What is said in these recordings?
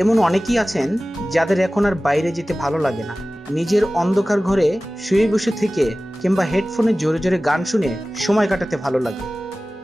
এমন অনেকেই আছেন যাদের এখন আর বাইরে যেতে ভালো লাগে না। নিজের অন্ধকার ঘরে শুয়ে বসে থেকে কিংবা হেডফোনে জোরে জোরে গান শুনে সময় কাটাতে ভালো লাগে।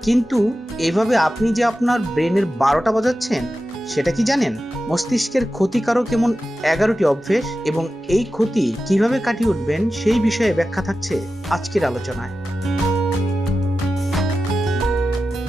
কিন্তু এভাবে আপনি যে আপনার ব্রেনের বারোটা বাজাচ্ছেন, সেটা কি জানেন? মস্তিষ্কের ক্ষতিকারক এমন এগারোটি অভ্যেস এবং এই ক্ষতি কীভাবে কাটিয়ে উঠবেন সেই বিষয়ে ব্যাখ্যা থাকছে আজকের আলোচনায়।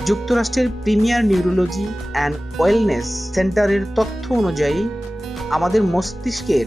যুক্তরাষ্ট্রের প্রিমিয়ার নিউরোলজি অ্যান্ড ওয়েলনেস সেন্টারের তথ্য অনুযায়ী, আমাদের মস্তিষ্কের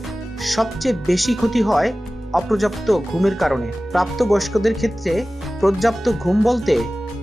সবচেয়ে বেশি ক্ষতি হয় অপর্যাপ্ত ঘুমের কারণে। প্রাপ্তবয়স্কদের ক্ষেত্রে পর্যাপ্ত ঘুম বলতে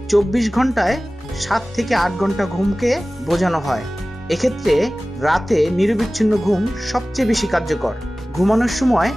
চব্বিশ ঘন্টায় সাত থেকে আট ঘণ্টা ঘুমকে বোঝানো হয়। এক্ষেত্রে রাতে নিরবিচ্ছিন্ন ঘুম সবচেয়ে বেশি কার্যকর। ঘুমানোর সময়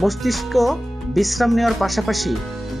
মস্তিষ্ক বিশ্রাম নেওয়ার পাশাপাশি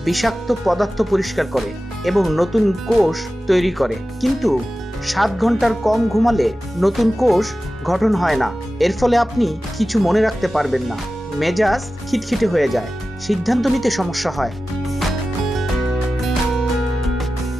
বিষাক্ত পদার্থ পরিষ্কার করে এবং নতুন কোষ তৈরি করে। কিন্তু সাত ঘণ্টার কম ঘুমালে নতুন কোষ গঠন হয় না। এর ফলে আপনি কিছু মনে রাখতে পারবেন না। মেজাজ খিটখিটে হয়ে যায়। সিদ্ধান্ত নিতে সমস্যা হয়।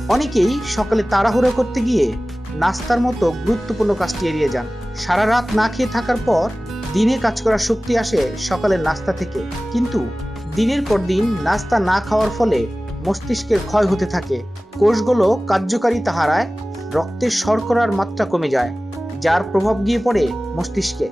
অনেকেই সকালে তাড়াহুড়ো করতে গিয়ে নাস্তার মতো গুরুত্বপূর্ণ কাজটি এড়িয়ে যান। সারা রাত না খেয়ে থাকার পর দিনে কাজ করার শক্তি আসে সকালের নাস্তা থেকে। কিন্তু দিনের পর দিন নাস্তা না খাওয়ার ফলে মস্তিষ্কের ক্ষয় হতে থাকে। কোষগুলো কার্যকারিতা হারায় রক্তের শর্করার মাত্রা কমে যায়, যার প্রভাব গিয়ে পড়ে মস্তিষ্কে।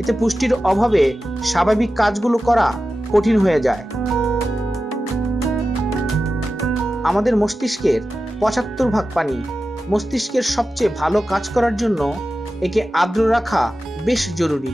এতে পুষ্টির অভাবে স্বাভাবিক কাজগুলো করা কঠিন হয়ে যায়। আমাদের মস্তিষ্কের পঁচাত্তর ভাগ পানি মস্তিষ্কের সবচেয়ে ভালো কাজ করার জন্য একে আর্দ্র রাখা বেশ জরুরি।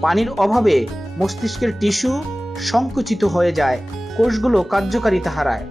পানির অভাবে মস্তিষ্কের টিস্যু সংকুচিত হয়ে যায়। কোষগুলো কার্যকারিতা হারায়।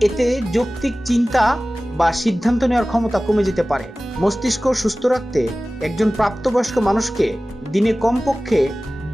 এতে যৌক্তিক চিন্তা বা সিদ্ধান্ত নেওয়ার ক্ষমতা কমে যেতে পারে। মস্তিষ্ক সুস্থ রাখতে একজন প্রাপ্তবয়স্ক মানুষকে দিনে কমপক্ষে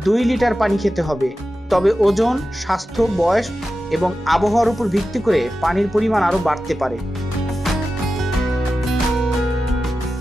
দুই লিটার পানি খেতে হবে। তবে ওজন, স্বাস্থ্য, বয়স এবং আবহাওয়ার উপর ভিত্তি করে পানির পরিমাণ আরও বাড়তে পারে।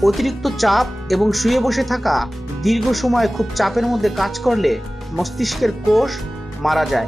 অতিরিক্ত চাপ এবং শুয়ে বসে থাকা দীর্ঘ সময় খুব চাপের মধ্যে কাজ করলে মস্তিষ্কের কোষ মারা যায়।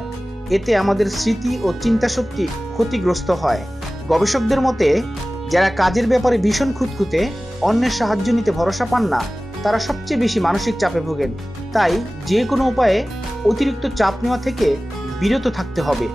এতে আমাদের স্মৃতি ও চিন্তা শক্তি ক্ষতিগ্রস্ত হয়। গবেষকদের মতে, যারা কাজের ব্যাপারে ভীষণ খুঁতখুঁতে, অন্যের সাহায্য নিতে ভরসা পান না, তারা সবচেয়ে বেশি মানসিক চাপে ভোগেন। তাই যে কোনো উপায়ে অতিরিক্ত চাপ নেওয়া থেকে বিরত থাকতে হবে।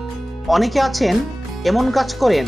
অনেকে আছেন, এমন কাজ করেন,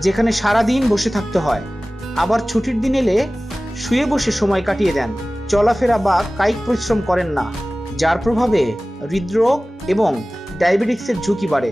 যেখানে সারাদিন বসে থাকতে হয়। আবার ছুটির দিন এলে শুয়ে বসে সময় কাটিয়ে দেন। চলাফেরা বা কায়িক পরিশ্রম করেন না। যার প্রভাবে হৃদরোগ এবং ডায়াবেটিক্সের ঝুঁকি বাড়ে।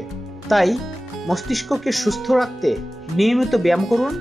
তাই মস্তিষ্ককে সুস্থ রাখতে নিয়মিত ব্যায়াম করুন,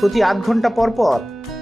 প্রতি আধ ঘণ্টা পর পর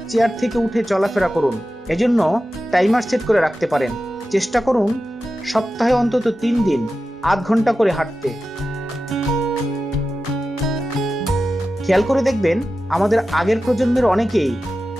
চেয়ার থেকে উঠে চলাফেরা করুন। এজন্য টাইমার সেট করে রাখতে পারেন। চেষ্টা করুন সপ্তাহে অন্তত তিন দিন আধ ঘণ্টা করে হাঁটতে। খেয়াল করে দেখবেন, আমাদের আগের প্রজন্মের অনেকেই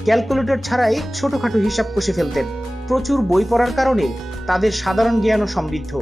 ক্যালকুলেটর ছাড়াই ছোটখাটো হিসাব কষে ফেলতেন। প্রচুর বই পড়ার কারণে তাদের সাধারণ জ্ঞানও সমৃদ্ধ।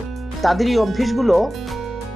তাদের এই অভ্যেসগুলো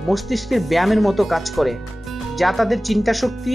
মস্তিষ্কের ব্যায়ামের মতো কাজ করে, যা তাদের চিন্তা শক্তি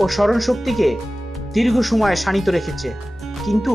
ও স্মরণ শক্তিকে দীর্ঘ সময় শানিত রেখেছে। কিন্তু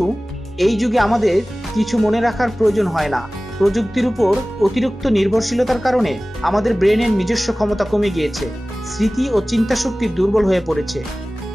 এই যুগে আমাদের কিছু মনে রাখার প্রয়োজন হয় না। প্রযুক্তির উপর অতিরিক্ত নির্ভরশীলতার কারণে আমাদের ব্রেনের নিজস্ব ক্ষমতা কমে গিয়েছে, স্মৃতি ও চিন্তা শক্তি দুর্বল হয়ে পড়েছে।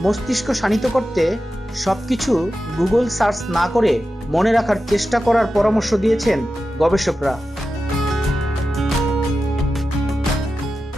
মস্তিষ্ক শানিত করতে সবকিছু গুগল সার্চ না করে মনে রাখার চেষ্টা করার পরামর্শ দিয়েছেন গবেষকরা।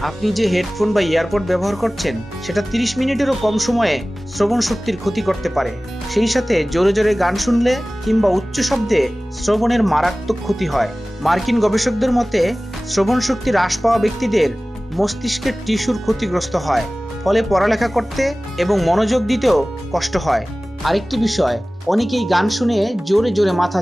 আপনি যে হেডফোন বা ইয়ারপড ব্যবহার করছেন, সেটা 30 মিনিটেরও কম সময়ে শ্রবণ শক্তির ক্ষতি করতে পারে। সেই সাথে জোরে জোরে গান শুনলে কিংবা উচ্চ শব্দে শ্রবণের মারাত্মক ক্ষতি হয়। মার্কিন গবেষকদের মতে, শ্রবণ শক্তি হ্রাস পাওয়া ব্যক্তিদের মস্তিষ্কের টিস্যুর ক্ষতিগ্রস্ত হয়। ফলে পড়ালেখা করতে এবং মনোযোগ দিতেও কষ্ট হয়। আরেকটি বিষয়, অনেকেই গান শুনে জোরে জোরে মাথা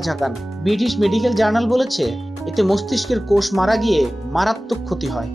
ঝাঁকান। ব্রিটিশ মেডিকেল জার্নাল বলেছে, এতে মস্তিষ্কের কোষ মারা গিয়ে মারাত্মক ক্ষতি হয়।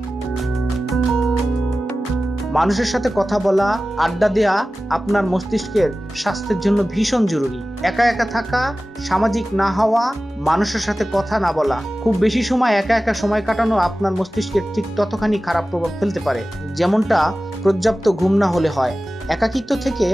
মানুষের সাথে কথা বলা, আড্ডা দেয়া আপনার মস্তিষ্কের স্বাস্থ্যের জন্য ভীষণ জরুরি। একা একা থাকা, সামাজিক না হওয়া, মানুষের সাথে কথা না বলা। খুব বেশি সময় একা একা সময় কাটানো আপনার মস্তিষ্কের ঠিক ততখানি খারাপ প্রভাব ফেলতে পারে। যেমনটা পর্যাপ্ত ঘুম না হলে হয়। একাকিত্ব থেকে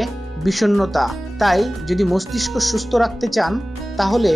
বিষণ্ণতা। তাই যদি মস্তিষ্ক সুস্থ রাখতে চান, তাহলে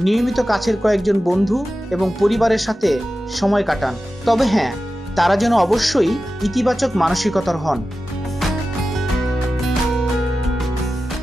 নিয়মিত কাছের কয়েকজন বন্ধু এবং পরিবারের সাথে সময় কাটান। তবে হ্যাঁ তারা যেন অবশ্যই ইতিবাচক মানসিকতার হন।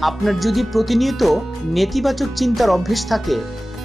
আপনার যদি প্রতিনিয়ত নেতিবাচক চিন্তার অভ্যেস থাকে,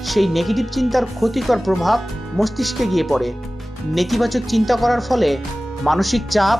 সেই নেগেটিভ চিন্তার ক্ষতিকর প্রভাব মস্তিষ্কে গিয়ে পড়ে। নেতিবাচক চিন্তা করার ফলে মানসিক চাপ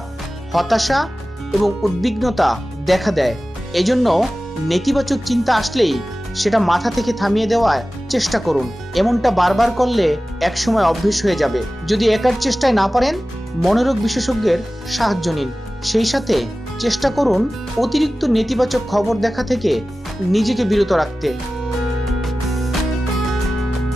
হতাশা এবং উদ্বিগ্নতা দেখা দেয়। এজন্য নেতিবাচক চিন্তা আসলেই সেটা মাথা থেকে থামিয়ে দেওয়ার চেষ্টা করুন। এমনটা বারবার করলে একসময় অভ্যেস হয়ে যাবে। যদি একার চেষ্টায় না পারেন, মনোরোগ বিশেষজ্ঞের সাহায্য নিন। সেই সাথে চেষ্টা করুন অতিরিক্ত নেতিবাচক খবর দেখা থেকে নিজেকে বিরত রাখতে।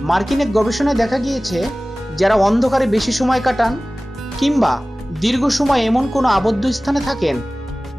মার্কিন এক গবেষণায় দেখা গিয়েছে, যারা অন্ধকারে বেশি সময় কাটান কিংবা দীর্ঘ সময় এমন কোনো আবদ্ধ স্থানে থাকেন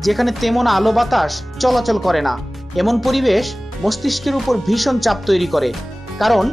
যেখানে তেমন আলো বাতাস চলাচল করে না। এমন পরিবেশ মস্তিষ্কের উপর ভীষণ চাপ তৈরি করে। কারণ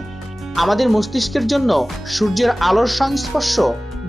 আমাদের মস্তিষ্কের জন্য সূর্যের আলোর সংস্পর্শ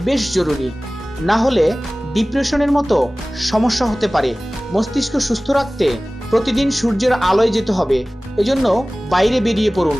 বেশ জরুরি। না হলে ডিপ্রেশনের মতো সমস্যা হতে পারে। মস্তিষ্ক সুস্থ রাখতে প্রতিদিন সূর্যের আলোয় যেতে হবে। এজন্য বাইরে বেরিয়ে পড়ুন।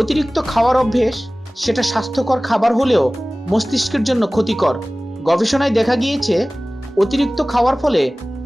অতিরিক্ত খাওয়ার অভ্যেস সেটা স্বাস্থ্যকর খাবার হলেও মস্তিষ্কের জন্য ক্ষতিকর। গবেষণায় দেখা গিয়েছে, অতিরিক্ত খাওয়ার ফলে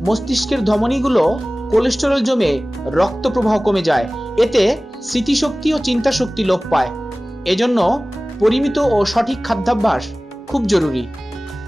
মস্তিষ্কের ধমনীগুলো কোলেস্টেরল জমে রক্ত প্রবাহ কমে যায়। এতে স্মৃতিশক্তি ও চিন্তা শক্তি লোপ পায়। এজন্য পরিমিত ও সঠিক খাদ্যাভ্যাস খুব জরুরি।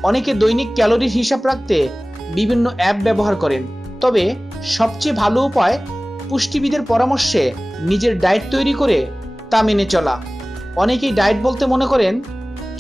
অনেকে দৈনিক ক্যালোরির হিসাব রাখতে বিভিন্ন অ্যাপ ব্যবহার করেন। তবে সবচেয়ে ভালো উপায় পুষ্টিবিদের পরামর্শে নিজের ডায়েট তৈরি করে তা মেনে চলা। অনেকেই ডায়েট বলতে মনে করেন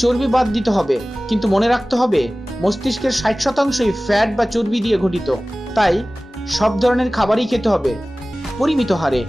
চর্বি বাদ দিতে হবে, কিন্তু মনে রাখতে হবে মস্তিষ্কের ষাট শতাংশই ফ্যাট বা চর্বি দিয়ে গঠিত। তাই সব ধরনের খাবারই খেতে হবে, পরিমিত হারে।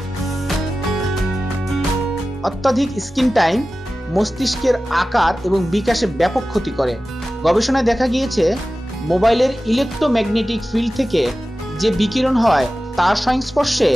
অত্যাধিক স্ক্রিন টাইম মস্তিষ্কের আকার এবং বিকাশে ব্যাপক ক্ষতি করে। গবেষণায় দেখা গিয়েছে, মোবাইলের ইলেকট্রোম্যাগনেটিক ফিল্ড থেকে যে বিকিরণ হয়, তার সংস্পর্শে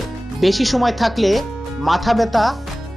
বেশি সময় থাকলে মাথা ব্যথা,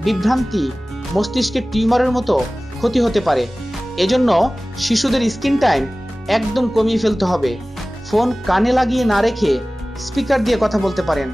বিভ্রান্তি মস্তিষ্কের টিউমারের মতো ক্ষতি হতে পারে। এজন্য শিশুদের স্ক্রিন টাইম একদম কমিয়ে ফেলতে হবে। ফোন কানে লাগিয়ে না রেখে স্পিকার দিয়ে কথা বলতে পারেন।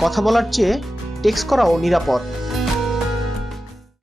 কথা বলার চেয়ে টেক্সট করাও নিরাপদ।